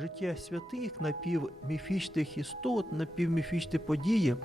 життя святих, напівміфічних істот, напівміфічні події.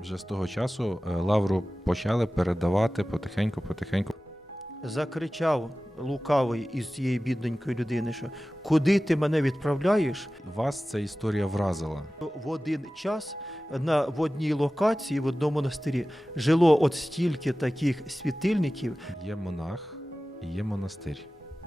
Вже з того часу е, лавру почали передавати потихеньку, потихеньку. Закричав лукавий із цієї бідненької людини, що куди ти мене відправляєш? Вас ця історія вразила. В один час на в одній локації, в одному монастирі, жило от стільки таких світильників. Є монах і є монастир.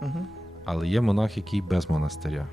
Угу. Але є монах, який без монастиря.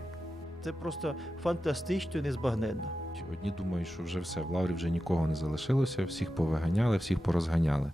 Це просто фантастично і незбагненно. Одні думають, що вже все, в лаврі вже нікого не залишилося, всіх повиганяли, всіх порозганяли.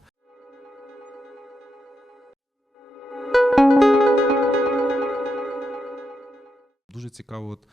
Дуже цікаво от,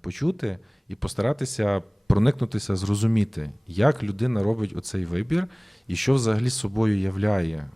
почути і постаратися проникнутися, зрозуміти, як людина робить оцей вибір і що взагалі собою являє е,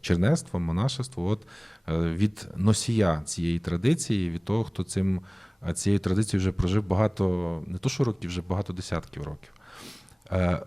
чернецтво, монашество от, е, від носія цієї традиції, від того, хто цим цією традицією вже прожив багато, не то що років, вже багато десятків років. Е,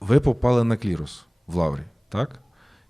Ви попали на клірус в Лаврі, так?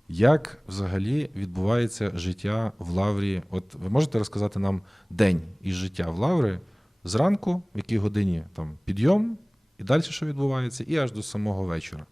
Як взагалі відбувається життя в Лаврі? От ви можете розказати нам день із життя в Лаврі зранку, в якій годині там підйом, і далі що відбувається, і аж до самого вечора.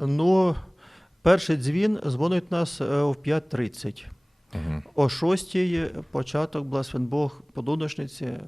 Ну, перший дзвін дзвонить нас е, о 5.30. Угу. О 6 початок благословен Бог подоношниці е,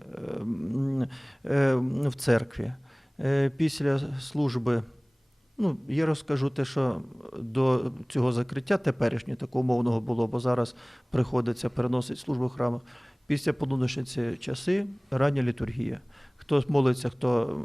е, в церкві. Після служби, ну, я розкажу те, що до цього закриття теперішнього такого умовного було, бо зараз приходиться переносити службу в храмах. Після подоношниці часи рання літургія. Хто молиться, хто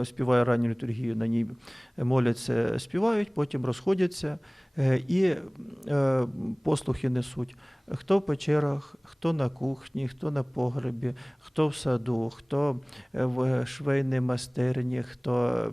е, співає ранню літургію, на ній моляться, співають, потім розходяться е, і е, послухи несуть. Хто в печерах, хто на кухні, хто на погребі, хто в саду, хто в швейній майстерні, хто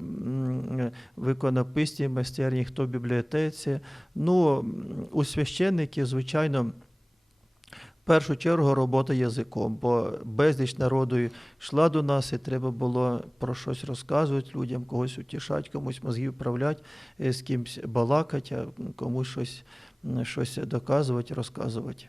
в іконописній майстерні, хто в бібліотеці. Ну, у священників, звичайно, в першу чергу робота язиком, бо безліч народу йшла до нас, і треба було про щось розказувати людям, когось утішати, комусь мозги вправляти, е, з кимось балакати, а комусь щось, щось доказувати, розказувати.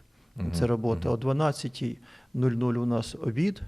Це робота. О 12.00 у нас обід.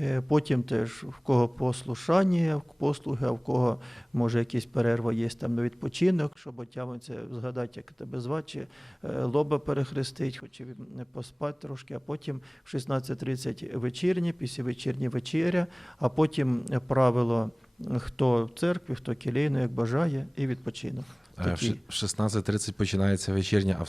Е, Потім теж в кого послушання, в послуги, а в кого може якась перерва є там на відпочинок, щоб отямиться, згадати, як тебе звати, чи е, лоба перехрестить, хоч і поспати трошки, а потім в 16.30 вечірні, після вечірні вечеря, а потім е, правило, хто в церкві, хто келейно, як бажає, і відпочинок. Е, Такі. ши- в 16.30 починається вечірня, а в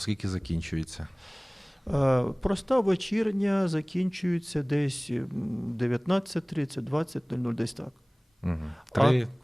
скільки закінчується? Е, Проста вечірня закінчується десь м, 19.30, 20.00, десь так.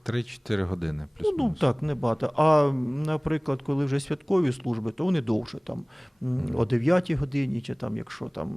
3-4 години плюс. Ну, ну так, небагато. А, наприклад, коли вже святкові служби, то вони довше, там м, о 9 годині, чи там, якщо там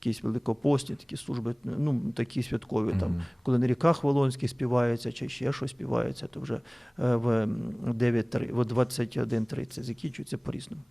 якісь великопостні такі служби, ну такі святкові, там, коли на ріках Волонських співається, чи ще щось співається, то вже е, в м, 9, в 21.30 закінчується по-різному.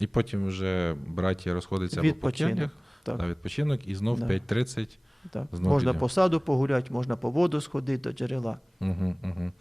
І потім вже браття розходяться або по келях так. на відпочинок, і знов Да. 5.30. Так. Знов можна підйом. по саду погуляти, можна по воду сходити до джерела. Угу, угу.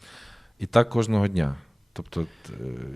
І так кожного дня. Тобто, е,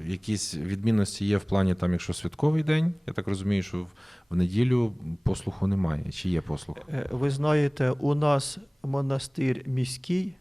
якісь відмінності є в плані, там, якщо святковий день, я так розумію, що в, в неділю послуху немає. Чи є послух? Е, Ви знаєте, у нас монастир міський,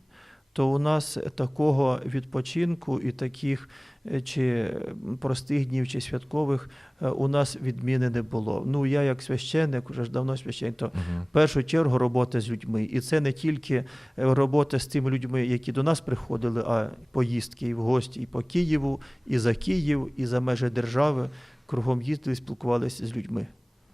то у нас такого відпочинку і таких е, чи простих днів, чи святкових е, у нас відміни не було. Ну, я як священник, вже ж давно священник, то Угу. в першу чергу робота з людьми. І це не тільки е, робота з тими людьми, які до нас приходили, а поїздки і в гості і по Києву, і за Київ, і за межі держави. Кругом їздили, спілкувалися з людьми.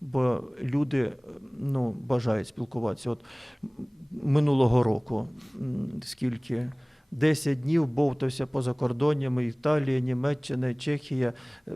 Бо люди ну, бажають спілкуватися. От минулого року, скільки 10 днів бовтався поза кордонами Італія, Німеччина, Чехія. е,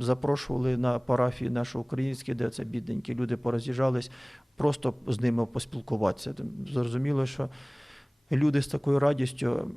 Запрошували на парафії наші українські, де це бідненькі люди пороз'їжджались, просто з ними поспілкуватися. Зрозуміло, що люди з такою радістю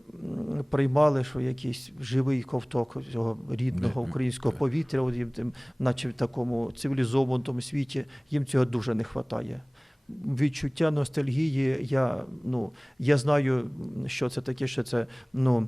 приймали, що якийсь живий ковток цього рідного українського повітря, от їм наче в такому цивілізованому світі, їм цього дуже не вистачає. Відчуття ностальгії, я, ну, я знаю, що це таке, що це, ну,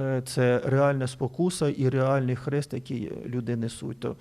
е, це реальна спокуса і реальний хрест, який люди несуть. То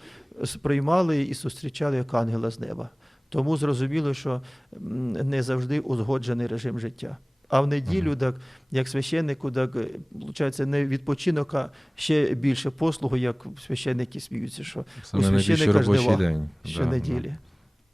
сприймали і зустрічали як ангела з неба. Тому зрозуміло, що не завжди узгоджений режим життя. А в неділю, так, як священнику, так, виходить, не відпочинок, а ще більше послугу, як священники сміються, що Саме найбільший священника жнива. день. щонеділі.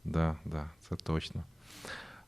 Да, да, це точно.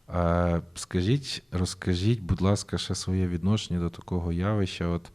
А, скажіть, розкажіть, будь ласка, ще своє відношення до такого явища. От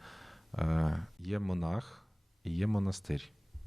е, є монах і є монастир,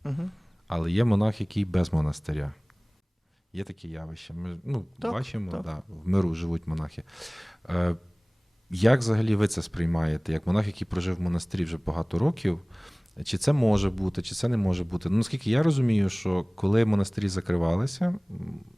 Угу. але є монах, який без монастиря. Є такі явища. Ми ну, Так, бачимо, так. Да, в миру живуть монахи. Е, як взагалі ви це сприймаєте? Як монах, який прожив в монастирі вже багато років, чи це може бути, чи це не може бути? Ну, наскільки я розумію, що коли монастирі закривалися,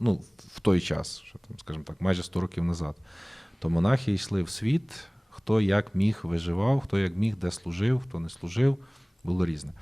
ну, в той час, що там, скажімо так, майже 100 років назад, то монахи йшли в світ, хто як міг виживав, хто як міг, де служив, хто не служив, було різне.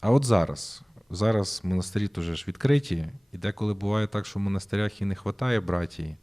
А от зараз, зараз монастирі теж відкриті, і деколи буває так, що в монастирях і не вистачає братії,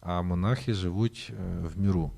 а монахи живуть е, в міру.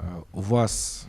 Е, У вас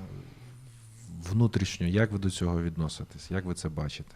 внутрішньо, як ви до цього відноситесь? Як ви це бачите?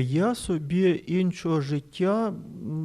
Я собі іншого життя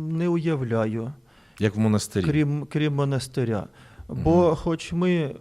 не уявляю. Як в монастирі? крім, крім монастиря. Бо, хоч ми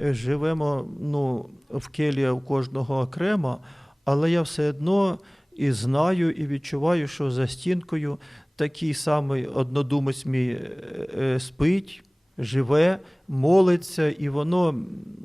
живемо ну, в келі у кожного окремо, але я все одно і знаю, і відчуваю, що за стінкою такий самий однодумець мій е, е, спить, живе, молиться, і воно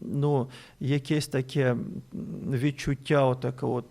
ну, якесь таке відчуття, отаке, от,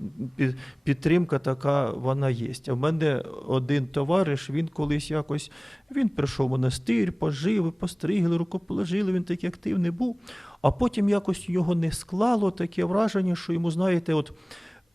підтримка така вона є. А в мене один товариш, він колись якось він прийшов в монастир, пожив, постригли, рукоположили, він такий активний був. А потім якось його не склало таке враження, що йому, знаєте, от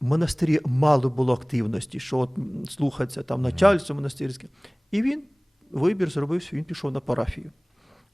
в монастирі мало було активності, що от м, там начальство монастирське. І він вибір зробив, він пішов на парафію.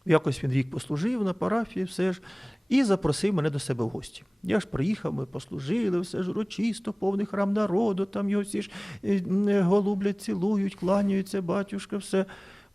Якось він рік послужив на парафії, все ж, і запросив мене до себе в гості. Я ж приїхав, ми послужили, все ж урочисто, повний храм народу, там його всі ж е, голублять, цілують, кланяються, батюшка, все.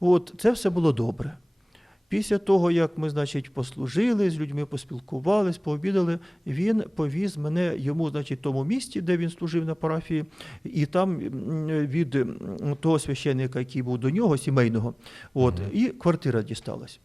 От, це все було добре. Після того, як ми, значить, послужили, з людьми поспілкувались, пообідали, він повіз мене йому, значить, в тому місті, де він служив на парафії, і там від того священника, який був до нього, сімейного, от, і квартира дісталась.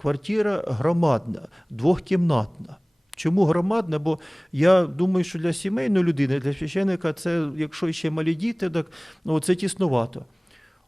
Квартира громадна, двохкімнатна. Чому громадна? Бо я думаю, що для сімейної людини, для священника, це, якщо ще малі діти, так ну, це тіснувато.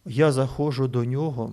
Я заходжу до нього,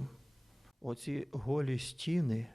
оці голі стіни,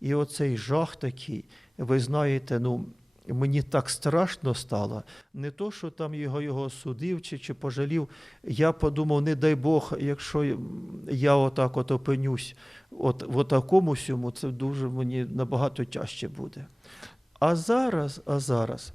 і оцей жах такий, ви знаєте, ну. Мені так страшно стало. Не то, що там його його судив чи, чи пожалів. Я подумав, не дай Бог, якщо я отак от опинюсь от, в такому всьому, це дуже мені набагато тяжче буде. А зараз, а зараз,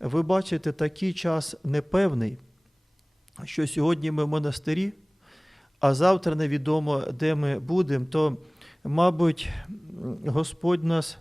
ви бачите, такий час непевний, що сьогодні ми в монастирі, а завтра невідомо, де ми будемо, то, мабуть, Господь нас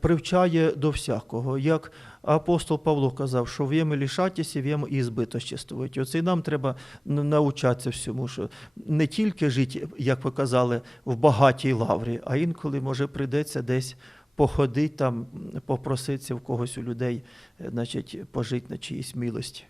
привчає до всякого. Як апостол Павло казав, що в'ємо лишатися, в'ємо і збитоществувати. Оце і нам треба навчатися всьому, що не тільки жити, як ви казали, в багатій лаврі, а інколи, може, прийдеться десь походити там, попроситися в когось у людей, е, значить, пожити на чиїсь милості.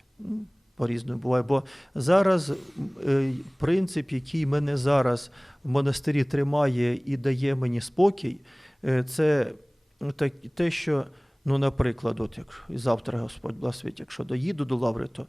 По-різному буває. Бо зараз е, принцип, який мене зараз в монастирі тримає і дає мені спокій, е, це так, те, що, ну, наприклад, от як завтра Господь благословить, якщо доїду до лаври, то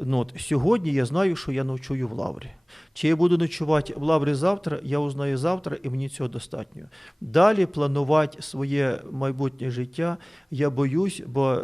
ну, от, сьогодні я знаю, що я ночую в лаврі. Чи я буду ночувати в лаврі завтра, я узнаю завтра, і мені цього достатньо. Далі планувати своє майбутнє життя я боюсь, бо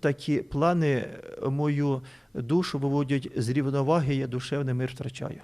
такі плани мою душу виводять з рівноваги, я душевний мир втрачаю.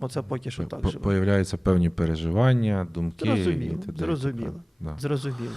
Оце поки що так живе. Появляються певні переживання, думки. Зрозуміло, і зрозуміло. Да. Зрозуміло.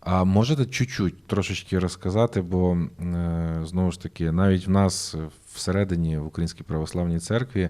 А можете чуть-чуть трошечки розказати, бо е, знову ж таки, навіть в нас всередині в Українській православній церкві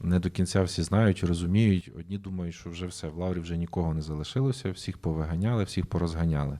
не до кінця всі знають розуміють. Одні думають, що вже все, в лаврі вже нікого не залишилося, всіх повиганяли, всіх порозганяли.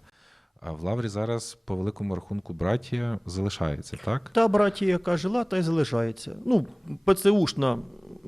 А в Лаврі зараз, по великому рахунку, братія залишається, так? Та братія, яка жила, та й залишається. Ну, ПЦУшна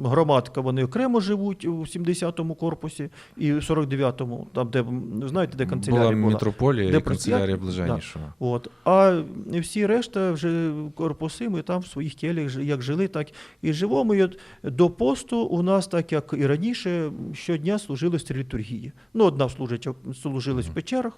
громадка, вони окремо живуть у 70-му корпусі і в 49-му, там, де, знаєте, де канцелярія була була. мітрополія Де і канцелярія праця- блаженнішого. От. А всі решта вже корпуси, ми там в своїх келях жи- як жили, так і живемо. І от до посту у нас, так як і раніше, щодня служилось літургії. Ну, одна служить, служилась в печерах,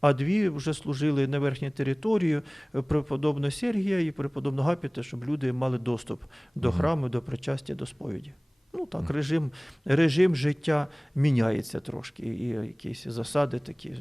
а дві вже служили на верхній території преподобно преподобного Сергія і преподобного Гапіта, щоб люди мали доступ до храму, до причастя, до сповіді. Ну так, режим, режим життя міняється трошки, і якісь засади такі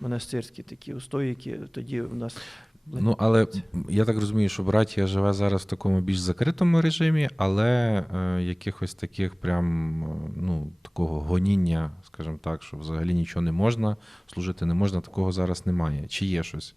монастирські, такі устої, які тоді в нас. Ну, але я так розумію, що братія живе зараз в такому більш закритому режимі, але е, якихось таких прям е, ну, такого гоніння, скажімо так, що взагалі нічого не можна, служити не можна, такого зараз немає. Чи є щось?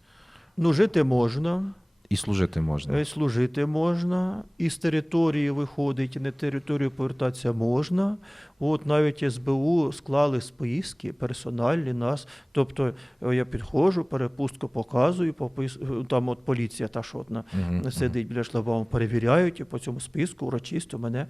Ну, жити можна, І служити можна. е, служити можна, і з території виходить, і на територію повертатися можна. От навіть СБУ склали списки персональні нас. Тобто е, я підходжу, перепустку показую, попис- е, там от поліція та що от на Мгм, сидить біля шлагбауму, перевіряють, і по цьому списку урочисто мене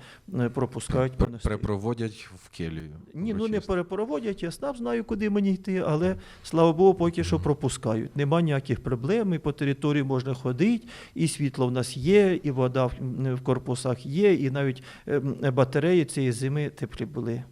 пропускають. Пер- Перепроводять в келію. Ні, ну не перепроводять, я сам знаю, куди мені йти, але слава Богу, поки що пропускають. Нема ніяких проблем, і по території можна ходити, і світло в нас є, і вода в, корпусах є, і навіть ем, батареї цієї зими теплі були.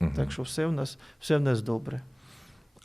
Угу. Так що все в нас, все в нас добре.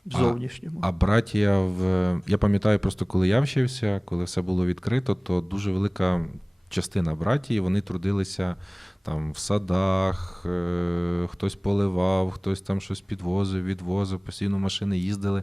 В А- зовнішньому. А братія в я пам'ятаю просто, коли я вчився, коли все було відкрито, то дуже велика частина братії вони трудилися там в садах, е, хтось поливав, хтось там щось підвозив, відвозив, постійно машини їздили.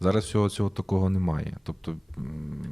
Зараз всього цього такого немає. Тобто,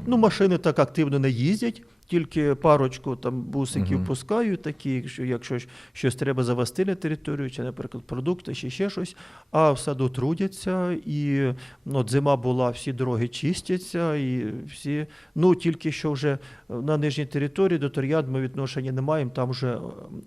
Ну, машини так активно не їздять, тільки парочку там бусиків Мгм. пускають, такі, якщо, якщо щось треба завести на територію, чи, наприклад, продукти, чи ще щось. А в саду трудяться, і ну, от зима була, всі дороги чистяться, і всі. Ну, тільки що вже на нижній території до Тор'яд ми відношення не маємо, там вже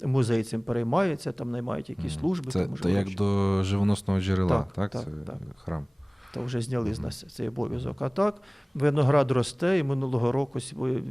е, музей цим переймається, там наймають якісь служби. Це там то як до живоносного джерела, так? Так, Це так, так. храм. Та вже зняли з нас цей обов'язок. А так, виноград росте, і минулого року,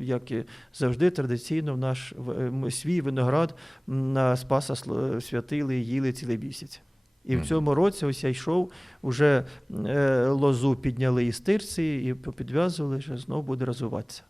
як і завжди, традиційно в наш ми свій виноград на Спаса святили і їли цілий місяць. І в цьому році ось я йшов, вже е, лозу підняли із тирці і підв'язували, що знову буде розвиватися.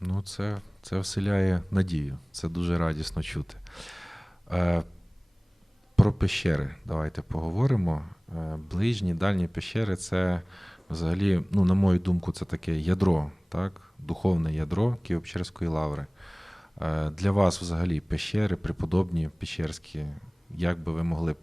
Ну, це, це вселяє надію. Це дуже радісно чути. Е, про пещери давайте поговоримо. Е, ближні, дальні пещери це взагалі, ну, на мою думку, це таке ядро, так? духовне ядро Києво-Печерської лаври. Е, для вас взагалі пещери, преподобні пещерські, як би ви могли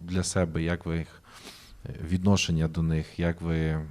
для себе, як ви їх е, відношення до них, як ви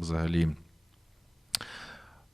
взагалі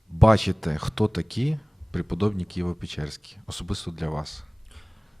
бачите, хто такі преподобні Києво-Печерські, особисто для вас?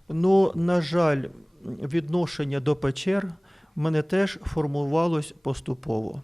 Ну, на жаль, відношення до печер мене теж формувалось поступово.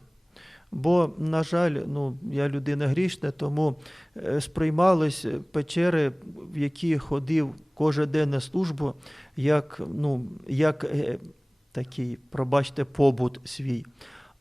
Бо, на жаль, ну, я людина грішна, тому е, сприймались печери, в які ходив кожен день на службу, як, ну, як е, такий, пробачте, побут свій.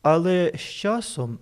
Але з часом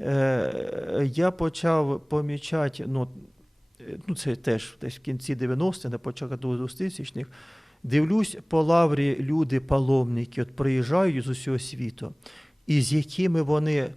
е, я почав помічати, ну, е, ну це теж десь в кінці 90-х, на початку 2000-х, дивлюсь по лаврі люди, паломники, от приїжджають з усього світу, і з якими вони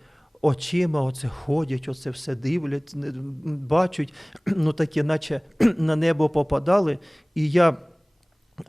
очима оце ходять, оце все дивлять, бачать, ну таке, наче на небо попадали. І я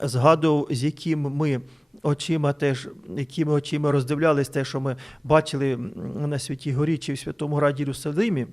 згадував, з яким ми очима теж, якими очима роздивлялись те, що ми бачили на Святій Горі чи в Святому Граді Єрусалимі.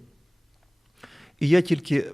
І я тільки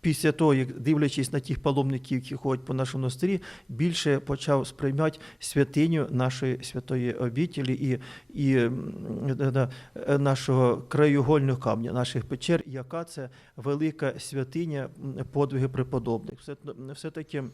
після того, як дивлячись на тих паломників, які ходять по нашому монастирі, більше почав сприймати святиню нашої святої обітелі і, і м, е, е, нашого краєугольного камня, наших печер, яка це велика святиня подвиги преподобних. Все, все таки,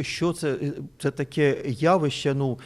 що це, е, це таке явище, ну.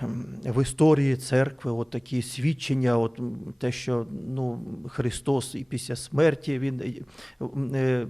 Ем, В історії церкви, от такі свідчення, от те, що ну, Христос і після смерті Він е, м, е,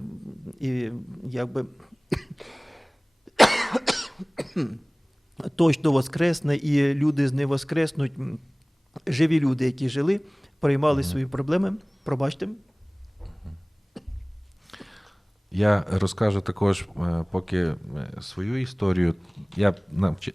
і, якби точно воскресне, і люди з ним воскреснуть. живі люди, які жили, приймали свої проблеми. Пробачте. Я розкажу також, е, поки е, свою історію. Я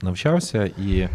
навчався, і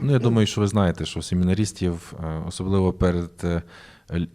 ну, я думаю, що ви знаєте, що семінаристів, е, особливо перед е,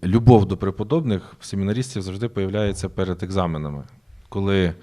любов до преподобних, семінаристів завжди появляється перед екзаменами, коли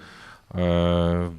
е,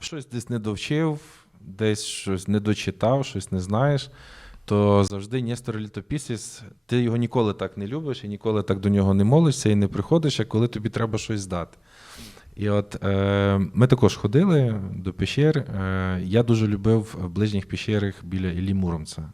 щось десь не довчив, десь щось не дочитав, щось не знаєш. То завжди Нестор Літопісіс, ти його ніколи так не любиш і ніколи так до нього не молишся і не приходиш, а коли тобі треба щось здати. І от е, ми також ходили до пещер. Е, я дуже любив в ближніх пещерах біля Іллі Муромця.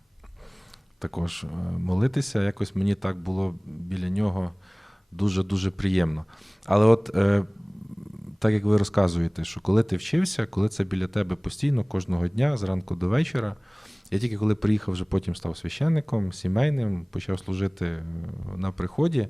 Також е, молитися. Якось мені так було біля нього дуже-дуже приємно. Але от е, так як ви розказуєте, що коли ти вчився, коли це біля тебе постійно, кожного дня, зранку до вечора. Я тільки коли приїхав, вже потім став священником, сімейним, почав служити е, на приході.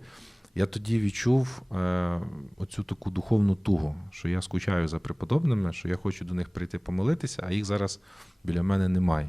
Я тоді відчув е, оцю таку духовну тугу, що я скучаю за преподобними, що я хочу до них прийти помолитися, а їх зараз біля мене немає.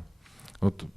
От, е,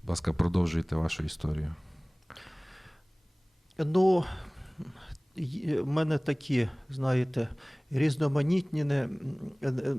будь ласка, продовжуйте вашу історію. Ну, в мене такі, знаєте, різноманітні, не,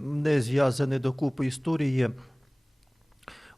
не зв'язані докупи історії.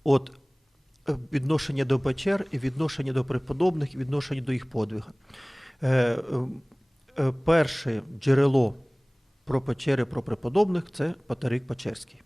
От е, відношення до печер і відношення до преподобних, і відношення до їх подвига. Е, е, е, перше джерело про печери, про преподобних це Патерик Печерський.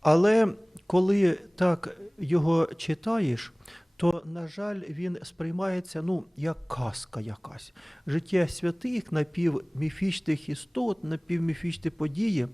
Але коли так його читаєш, то, на жаль, він сприймається ну, як казка якась. Життя святих, напівміфічних істот, напівміфічні події.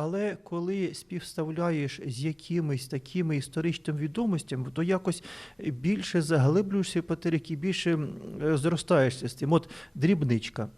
Але коли співставляєш з якимись такими історичними відомостями, то якось більше заглиблюєшся в патерик і більше зростаєшся з тим. От дрібничка.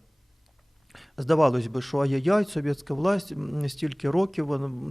Здавалось би, що ай-яй-яй, совєтська власть, стільки років,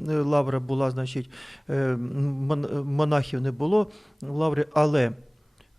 лавра була, значить, е, монахів не було в лаврі, але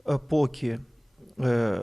е, поки е,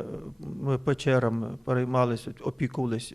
печерам переймались, опікувались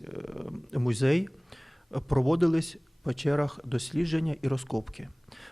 музей, проводились печерах дослідження і розкопки.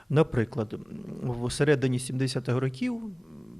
Наприклад, в середині 70-х років,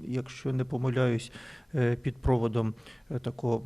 якщо не помиляюсь, е, під проводом е, такого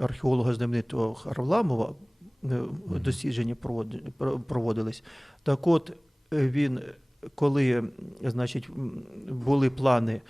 археолога знаменитого Харламова е, дослідження проводились. Так от він, коли значить, були плани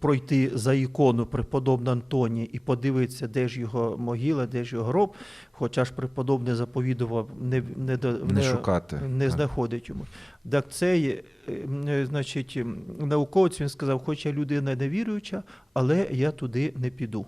пройти за ікону преподобна Антонія і подивитися, де ж його могила, де ж його гроб, хоча ж преподобний заповідував не, не, Не шукати. не знаходить йому. Так цей, е, е, значить, науковець він сказав, хоч я людина невіруюча, але я туди не піду.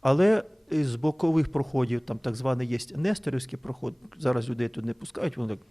Але з бокових проходів, там так званий є Несторівський проход, зараз людей тут не пускають, вони так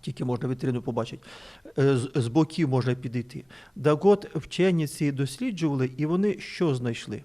тільки можна вітрину побачити. Е, З, з боків можна підійти. Так от вчені ці досліджували, і вони що знайшли?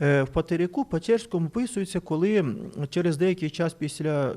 Е, В Патерику Печерському описується, коли через деякий час після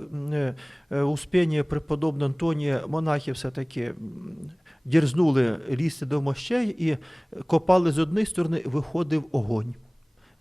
е, успіння преподобного Антонія монахи все-таки дірзнули лізти до мощей і копали з однієї сторони, виходив огонь,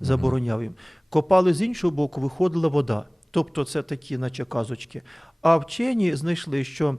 забороняв їм. Копали з іншого боку, виходила вода. Тобто це такі, наче казочки. А вчені знайшли, що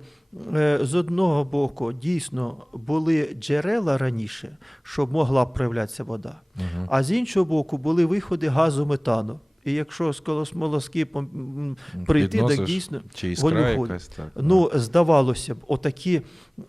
е, з одного боку дійсно були джерела раніше, щоб могла проявлятися вода. угу. А з іншого боку, були виходи газу метану. І якщо з колосмолоскипом м, прийти, так дійсно Чи вони іскра якась так. Ну, здавалося б, отакі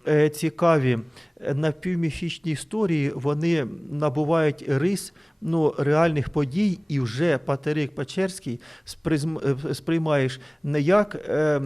е, цікаві е, напівміфічні історії, вони набувають рис ну, реальних подій, і вже Патерик Печерський е, сприймаєш не як е,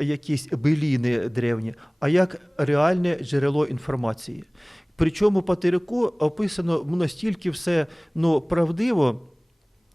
якісь беліни древні, а як реальне джерело інформації. Причому Патерику описано настільки все ну, правдиво,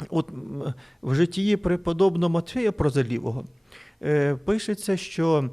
от в житті преподобного Матфея Прозалівого е, пишеться, що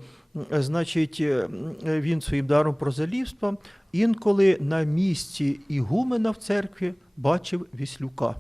значить, е, він своїм даром прозалівства інколи на місці ігумена в церкві бачив віслюка.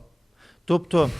Тобто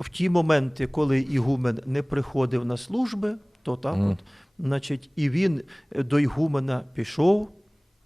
в ті моменти, коли ігумен не приходив на служби, то так Мгм. от, значить, і він е, до ігумена пішов,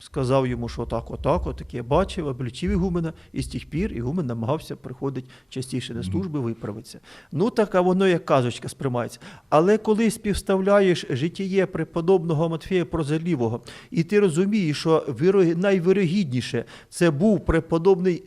сказав йому, що так, отак, отак, я бачив, облічив ігумена, і з тих пір ігумен намагався приходити частіше на служби, виправитися. Ну, так, а воно як казочка сприймається. Але коли співставляєш житіє преподобного Матфея Прозалівого, і ти розумієш, що виро- найвирогідніше це був преподобний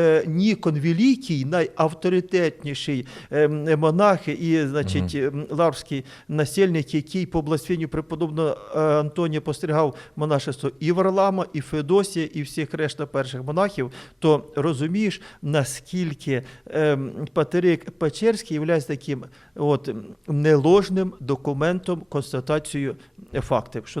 Нікон Великий, найавторитетніший е, монах і, значить, м, лаврський насельник, який по благословенню преподобного е, Антонія постерігав монашество і Варлама, і Феодосія, і всіх решта перших монахів, то розумієш, наскільки е, Патерик Печерський є таким от, неложним документом, констатацією фактів, що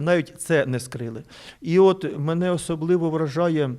навіть це не скрили. І от мене особливо вражає е,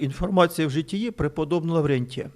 інформація в житті преподобного Лаврентія,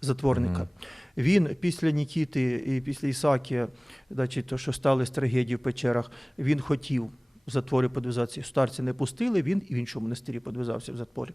затворника. Мгм. Він після Нікіти і після Ісакія, значить, то, що стали трагедії в печерах, він хотів в затворі подвизатися. Старці не пустили, він і в іншому монастирі подвизався в затворі.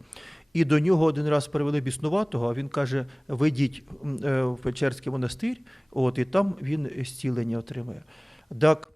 І до нього один раз привели біснуватого, а він каже: вийдіть м, е, в Печерський монастир, от, і там він зцілення отримає. Так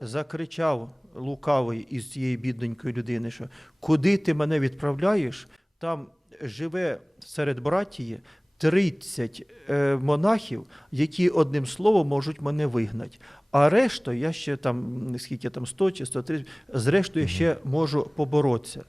закричав лукавий із цієї бідненької людини, що куди ти мене відправляєш? Там живе серед братії 30 е, монахів, які одним словом можуть мене вигнати. А решту, я ще там, скільки там 100 чи 130, зрештою, ще можу поборотися.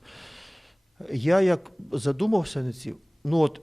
Я як задумався над цим, ну от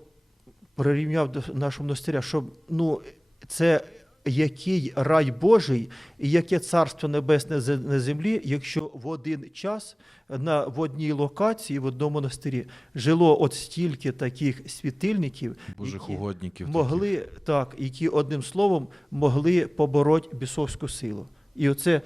прирівняв до нашого монастиря, що ну, це який рай Божий і яке царство небесне на землі, якщо в один час на, в одній локації, в одному монастирі жило от стільки таких світильників, Божих які угодників. могли так, які одним словом могли побороти бісовську силу. І оце,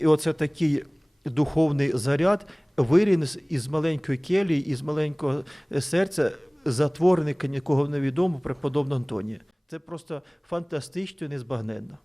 і оце такий духовний заряд вирін з- із маленької келії, із маленького е, серця затворника нікого невідомо преподобного Антонія. Це просто фантастично і незбагненно.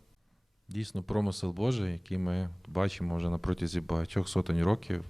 Дійсно, промисел Божий, який ми бачимо вже на протязі багатьох сотень років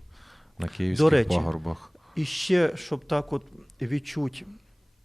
на київських речі, пагорбах. І ще, щоб так от відчути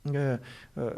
е, е,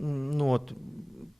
ну от,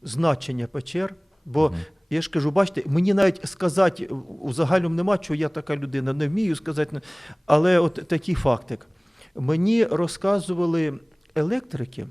значення печер, бо Мгм. я ж кажу, бачите, мені навіть сказати у загальному нема, що я така людина, не вмію сказати, але от такий фактик. Мені розказували електрики,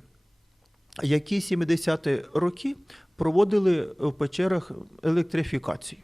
які 70-ті роки проводили в печерах електрифікацію.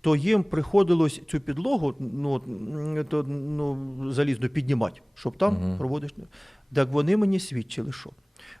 То їм приходилось цю підлогу ну, то, ну, залізно піднімати, щоб там Мгм. проводиш. Так вони мені свідчили, що.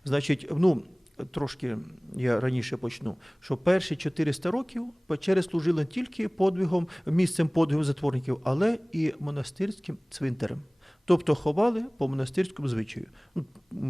Значить, ну, трошки я раніше почну, що перші 400 років печери служили не тільки подвигом, місцем подвигу затворників, але і монастирським цвинтарем. Тобто ховали по монастирському звичаю. Ну,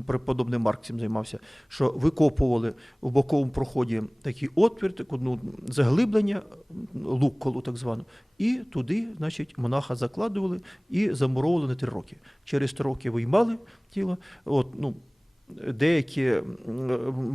преподобний Марк цим займався, що викопували в боковому проході такий отвір, таку, ну, заглиблення, лукколу так звану, і туди, значить, монаха закладували і замуровували на три роки. Через три роки виймали тіло. От, ну, Деякі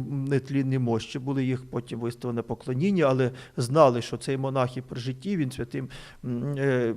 нетлінні мощі були їх потім виставлено поклоніння, але знали, що цей монах і при житті він святим е,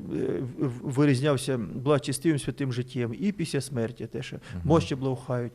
вирізнявся благочестивим святим життям і після смерті теж мощі благоухають.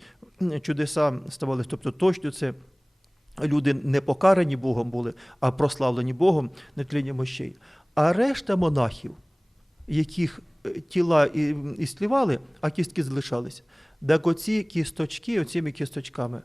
Чудеса ставали. Тобто точно це люди не покарані Богом були, а прославлені Богом нетління мощей. А решта монахів, яких е, тіла і, і слівали, а кістки залишалися. Так оці кісточки, оціми кісточками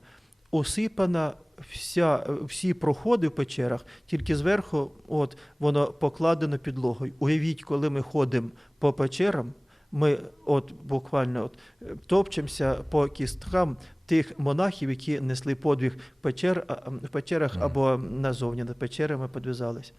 осипана вся, всі проходи в печерах, тільки зверху от, воно покладено підлогою. Уявіть, коли ми ходимо по печерам, ми от буквально от, топчемося по кісткам тих монахів, які несли подвиг печер, в печерах або назовні над печерами підв'язались.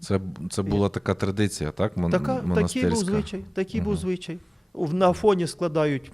Це, це була така традиція, так? Мон, Така, такий був звичай. Такий був звичай. На фоні складають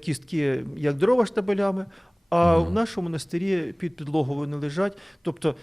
кістки як дрова штабелями, а в нашому монастирі під підлогою вони лежать. Тобто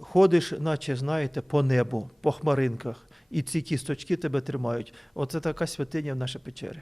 ходиш, наче знаєте, по небу, по хмаринках, і ці кісточки тебе тримають. Оце така святиня в нашій печері.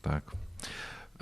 Так.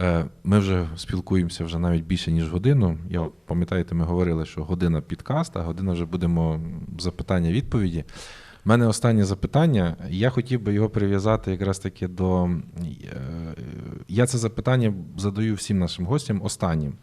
Е, Ми вже спілкуємося вже навіть більше, ніж годину. Я пам'ятаєте, ми говорили, що година підкаст, а година вже будемо запитання-відповіді. Мене останнє запитання. Я хотів би його прив'язати якраз таки до. е, Я це запитання задаю всім нашим гостям останнім.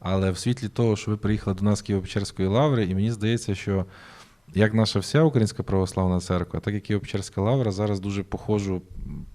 Але в світлі того, що ви приїхали до нас з Києво-Печерської лаври, і мені здається, що як наша вся Українська православна церква, так і Києво-Печерська лавра зараз дуже похожу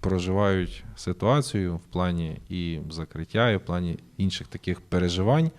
проживають ситуацію в плані і закриття, і в плані інших таких переживань,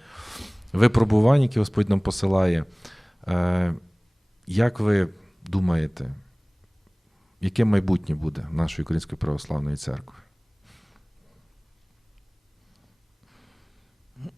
випробувань, які Господь нам посилає. Е, Як ви думаєте, яке майбутнє буде нашої Української православної церкви?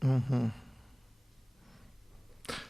Угу.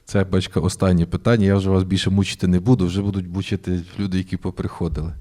Це, бачка, останнє питання. Я вже вас більше мучити не буду, вже будуть мучити люди, які поприходили.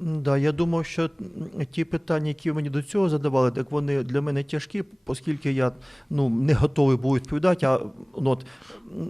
Да, я думав, що ті питання, які мені до цього задавали, так вони для мене тяжкі, оскільки я ну, не готовий був відповідати, а ну, от,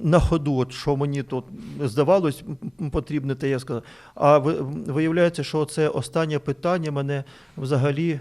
на ходу, от, що мені тут здавалось потрібне, те я сказав. А виявляється, що це останнє питання мене взагалі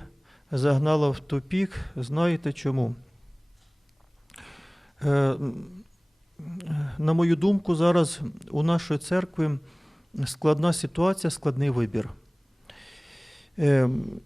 загнало в тупік. Знаєте чому? Е, на мою думку, зараз у нашої церкви складна ситуація, складний вибір. Ем,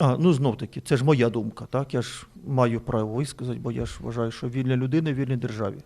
А, ну знов таки, це ж моя думка, так? Я ж маю право висказати, бо я ж вважаю, що вільна людина вільній державі.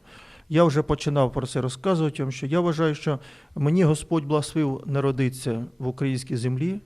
Я вже починав про це розказувати що я вважаю, що мені Господь благословив народитися в українській землі,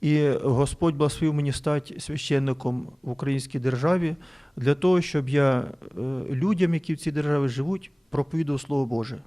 і Господь благословив мені стати священником в українській державі для того, щоб я е, людям, які в цій державі живуть, проповідував Слово Боже.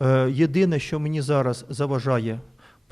Е, Єдине, що мені зараз заважає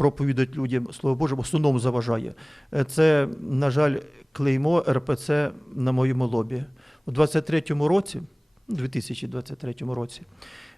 проповідати людям Слово Боже, в основному заважає, е, це, на жаль, клеймо РПЦ на моєму лобі. У 23-му році, у 2023 році,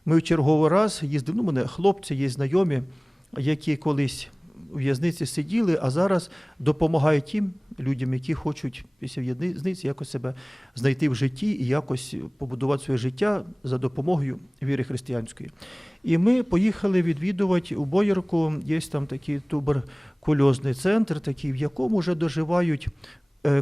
ми в черговий раз їздили, ну, мене хлопці є знайомі, які колись в'язниці сиділи, а зараз допомагають тим людям, які хочуть після в'язниці якось себе знайти в житті і якось побудувати своє життя за допомогою віри християнської. І ми поїхали відвідувати у Боярку, є там такий туберкульозний центр, такий, в якому вже доживають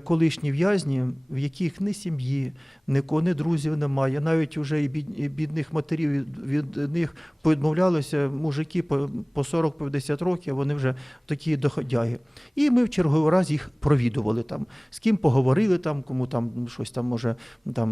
колишні в'язні, в яких ні сім'ї, нікого, ні друзів немає. Навіть вже і бід- бідних матерів від, них повідмовлялися мужики по, по 40-50 років, вони вже такі доходяги. І ми в черговий раз їх провідували там, з ким поговорили там, кому там щось там може там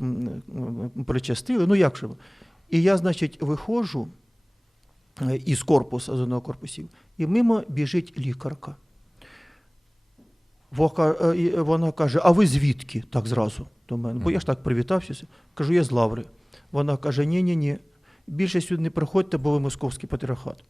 м, м, причастили. Ну як же? І я, значить, виходжу е, із корпусу, з одного корпусів, і мимо біжить лікарка. Е, Вона каже: А ви звідки? Так зразу до мене. Бо я ж так привітався. Кажу, я з Лаври. Вона каже: ні, ні, ні. Більше сюди не приходьте, бо ви московський патріархат.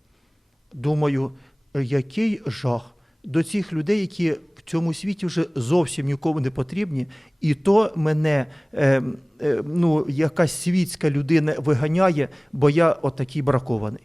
Думаю, який жах до цих людей, які в цьому світі вже зовсім нікому не потрібні, і то мене е, е, ну, якась світська людина виганяє, бо я отакий бракований.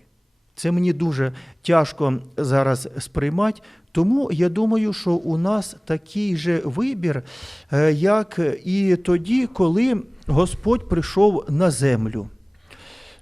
Це мені дуже тяжко зараз сприймати. Тому я думаю, що у нас такий же вибір, е, як і тоді, коли Господь прийшов на землю.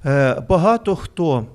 Е, Багато хто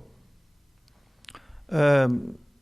е,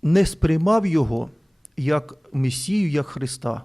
не сприймав його як Месію, як Христа.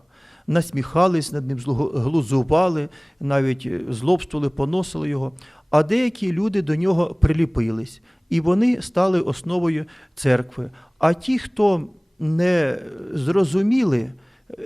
Насміхались над ним, глузували, навіть злобствували, поносили його. А деякі люди до нього приліпились, і вони стали основою церкви. А ті, хто не зрозуміли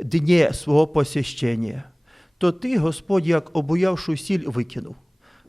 дні свого посвящення, то ти, Господь, як обуявшу сіль викинув.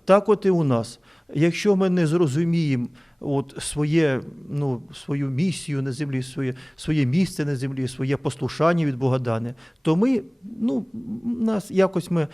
Так от і у нас. Якщо ми не зрозуміємо от своє, ну, свою місію на землі, своє, своє місце на землі, своє послушання від Бога дане, то ми, ну, нас якось ми.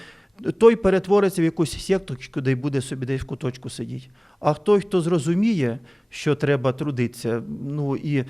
Той перетвориться в якусь секточку, де буде собі десь в куточку сидіти. А той, хто зрозуміє, що треба трудитися, ну і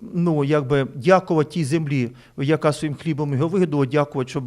ну, якби дякувати тій землі, яка своїм хлібом його вигодила, дякувати, щоб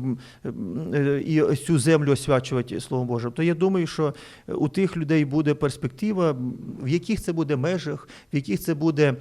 е, і цю землю освячувати Словом Божим, то я думаю, що у тих людей буде перспектива, в яких це буде межах, в яких це буде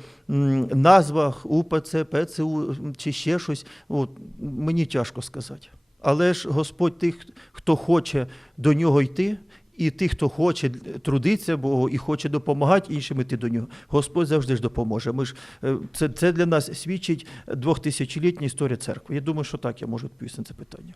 назвах УПЦ, ПЦУ чи ще щось. От, мені тяжко сказати. Але ж Господь тих, хто хоче до нього йти, і тих, хто хоче трудитися Богу і хоче допомагати іншим йти до нього, Господь завжди ж допоможе. Ми ж е, це, це для нас свідчить двохтисячолітня історія церкви. Я думаю, що так я можу відповісти на це питання.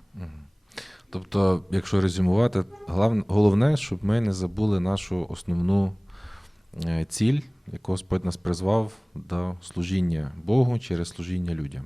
Тобто, якщо резюмувати, головне, щоб ми не забули нашу основну е, ціль, яку Господь нас призвав до служіння Богу через служіння людям.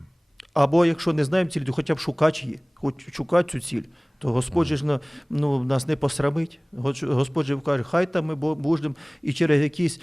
Або якщо не знаємо ціль, то хоча б шукач її, хоч шукати цю ціль, то Господь же ж ну, нас не посрамить. Гос- Господь же каже, хай там ми бу- будемо і через якісь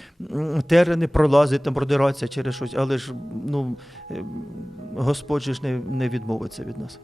терени пролазити, там продиратися через щось, але ж ну, е, Господь же ж не, не відмовиться від нас.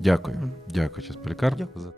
Дякую. Дякую, час Полікарп. Дякую.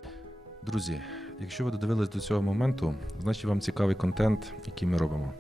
Друзі, якщо ви додивились до цього моменту, значить вам цікавий контент, який ми робимо.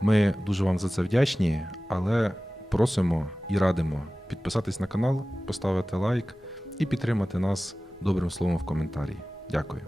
Ми дуже вам за це вдячні, але просимо і радимо підписатись на канал, поставити лайк і підтримати нас добрим словом в коментарі. Дякую.